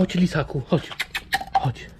Chodź, lisaku, chodź. Chodź.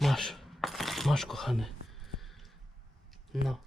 Masz. Masz, kochany. No.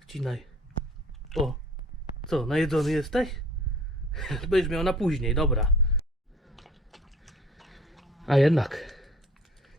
Wcinaj. O. Co, najedzony jesteś? Będziesz miał na później, dobra. A jednak.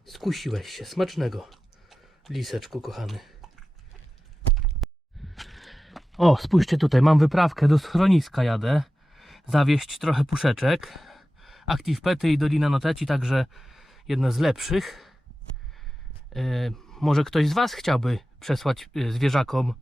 Skusiłeś się. Smacznego. Liseczku, kochany. O, spójrzcie tutaj, mam wyprawkę do schroniska jadę. Zawieść trochę puszeczek. Active Pety i Dolina Noteci, także jedno z lepszych. E, może ktoś z Was chciałby przesłać e, zwierzakom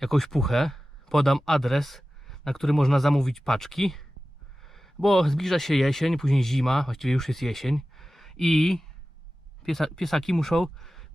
jakąś puchę. Podam adres, na który można zamówić paczki. Bo zbliża się jesień, później zima, właściwie już jest jesień. I piesa, piesaki muszą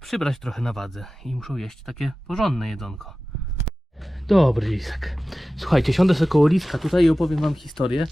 przybrać trochę na wadze. I muszą jeść takie porządne jedzonko. Dobry lisak. Słuchajcie, siądę sobie koło liska tutaj i opowiem wam historię.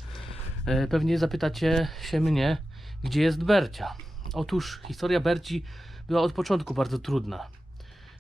E, Pewnie zapytacie się mnie, gdzie jest Bercia. Otóż historia Berci była od początku bardzo trudna.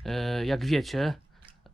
E, Jak wiecie,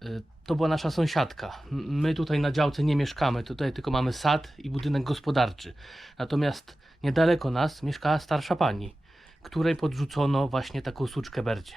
e, to była nasza sąsiadka. My tutaj na działce nie mieszkamy, tutaj tylko mamy sad i budynek gospodarczy. Natomiast niedaleko nas mieszkała starsza pani, której podrzucono właśnie taką suczkę Bercie.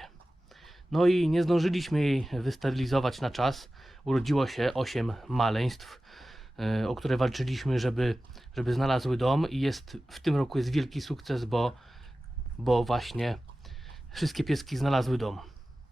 No i nie zdążyliśmy jej wysterylizować na czas. Urodziło się 8 maleństw, o które walczyliśmy, żeby, żeby znalazły dom i jest w tym roku jest wielki sukces, bo, bo właśnie wszystkie pieski znalazły dom.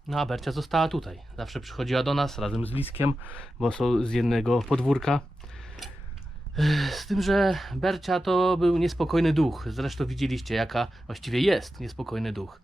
No a Bercia została tutaj. Zawsze przychodziła do nas razem z Liskiem, bo są z jednego podwórka. E, Z tym, że Bercia to był niespokojny duch. Zresztą widzieliście, jaka właściwie jest niespokojny duch.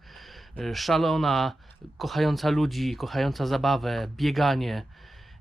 E, Szalona, kochająca ludzi, kochająca zabawę, bieganie.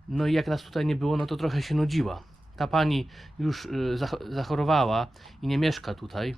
No i jak nas tutaj nie było, no to trochę się nudziła. Ta pani już y, zach- zachorowała i nie mieszka tutaj,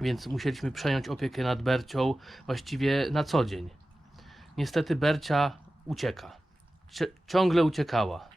więc musieliśmy przejąć opiekę nad Bercią właściwie na co dzień. Niestety Bercia ucieka. Cie- ciągle uciekała.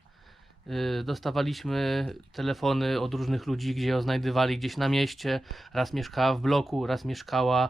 Y, Dostawaliśmy telefony od różnych ludzi, gdzie ją znajdywali gdzieś na mieście. Raz mieszkała w bloku, raz mieszkała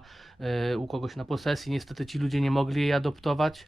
y, u kogoś na posesji. Niestety ci ludzie nie mogli jej adoptować.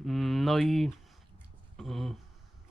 Mm, No i mm,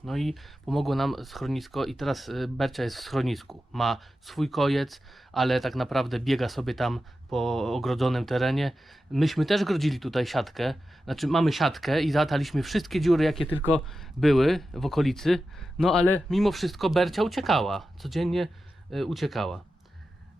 no i pomogło nam schronisko i teraz y, Bercia jest w schronisku. Ma swój kojec, ale tak naprawdę biega sobie tam po ogrodzonym terenie. Myśmy też grodzili tutaj siatkę, znaczy mamy siatkę i zataliśmy wszystkie dziury, jakie tylko były w okolicy, no ale mimo wszystko Bercia uciekała, codziennie y, uciekała.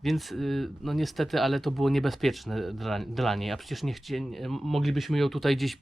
Więc y, no niestety, ale to było niebezpieczne dla, dla niej, a przecież nie chcie, moglibyśmy ją tutaj gdzieś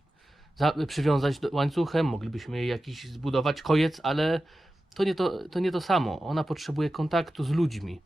przywiązać do, łańcuchem, moglibyśmy jej jakiś zbudować kojec, ale to nie to, to nie to samo. Ona potrzebuje kontaktu z ludźmi.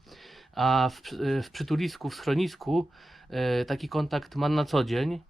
A w, w przytulisku, w schronisku e, taki kontakt ma na co dzień.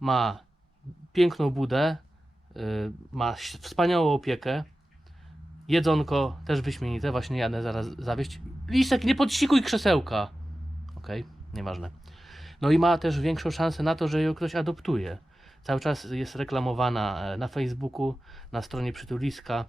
Ma piękną budę, e, ma wspaniałą opiekę. Jedzonko też wyśmienite, właśnie jadę zaraz zawieść. Lisek, nie podsikuj krzesełka! Okej, nieważne. No i ma też większą szansę na to, że ją ktoś adoptuje. Cały czas jest reklamowana e, na Facebooku, na stronie przytuliska.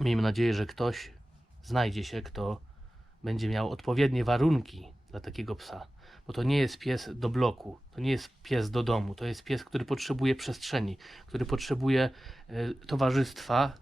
Miejmy nadzieję, że ktoś znajdzie się, kto będzie miał odpowiednie warunki dla takiego psa. Bo to nie jest pies do bloku, to nie jest pies do domu, to jest pies, który potrzebuje przestrzeni, który potrzebuje e, towarzystwa,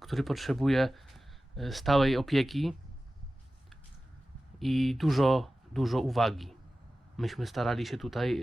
który potrzebuje e, stałej opieki i dużo, dużo uwagi. Myśmy starali się tutaj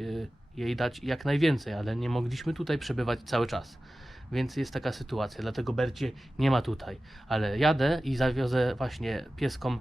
jej dać jak najwięcej, ale nie mogliśmy tutaj przebywać cały czas. Więc jest taka sytuacja, dlatego Bercie nie ma tutaj. Ale jadę i zawiozę właśnie pieskom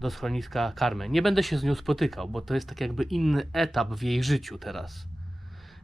do schroniska karmę. Nie będę się z nią spotykał, bo to jest tak jakby inny etap w jej życiu teraz.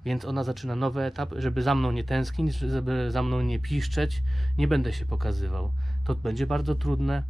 Więc ona zaczyna nowy etap, żeby za mną nie tęsknić, żeby za mną nie piszczeć. Nie będę się pokazywał. To będzie bardzo trudne,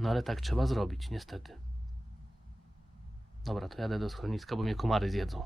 no ale tak trzeba zrobić, niestety. Dobra, to jadę do schroniska, bo mnie komary zjedzą.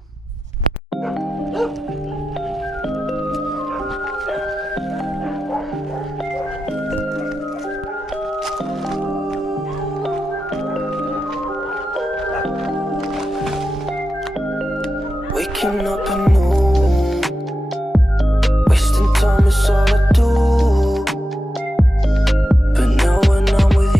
Waking up and